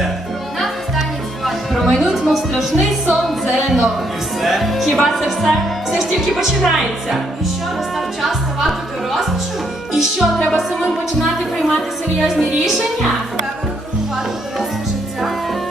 все. Нас останній дзвоник. Промайнуть, мов страшний сон зелено. І все. Хіба це все? Все ж тільки починається. І що, настав час ставати дорослішим? І що, треба самим починати приймати серйозні рішення? Треба крокувати доросле життя.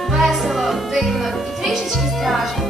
Весело, дивно і трішечки страшно.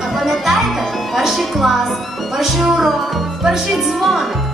А пам'ятаєте, перший клас, перший урок, перший дзвоник.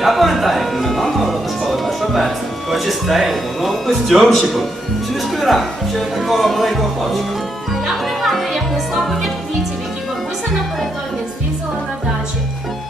Я пам'ятаю, як ми мама до школи 1 вересня. Такого чистенького, в новому костюмчику. Чи не школяра, ще такого маленького хлопчика. А я пригадую, як несла букет квітів, які бабуся напередодні зрізала на дачі.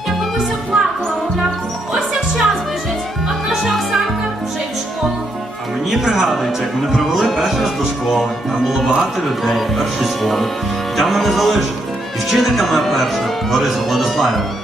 Як бабуся плакала, мовляв, ось як час біжить, от наша Оксанка вже й в школу. А мені пригадується, як мене привели перший раз до школи. Там було багато людей, перший дзвоник. Там мене залишили. І вчителька моя перша, Бориса Владиславівна.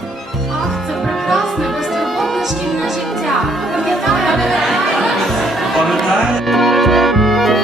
Шкільне життя. Пам'ятаєте? Пам'ятаєте?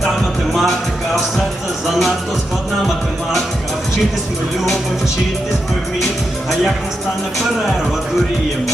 Та математика, все це занадто складна математика. Вчитись ми любимо, вчитись ми вміємо, а як настане перерва, дуріємо.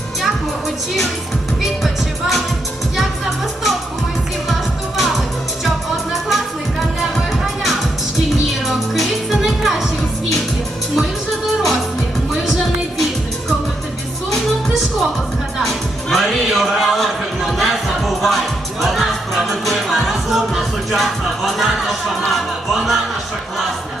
Наша мама, вона наша класна.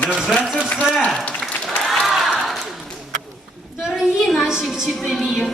Невже це все? Дорогі наші вчителі,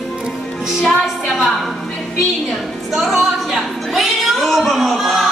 Щастя вам, терпіння, здоров'я, миру! Любимо вас!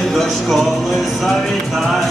До школи завітай.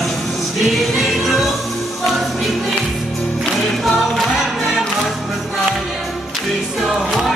Спільний друг, посміхнись, ми повернемось, ми знаєм, ти сьогодні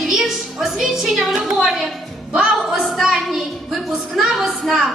перший вірш в любові, бал останній, випускна весна.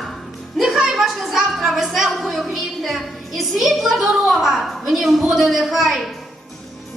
Нехай ваше завтра веселкою квітне, і світла дорога в нім буде, нехай.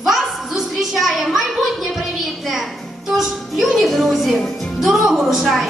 Вас зустрічає майбутнє привітне, тож, юні друзі, в дорогу рушай.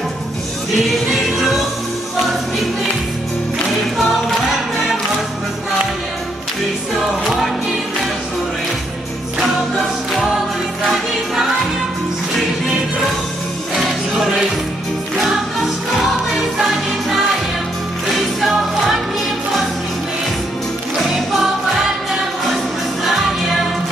Повернемось, ми знаємо, ти сьогодні.